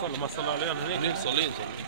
صلى ما صلى عليه هناك هنيك صلين صلين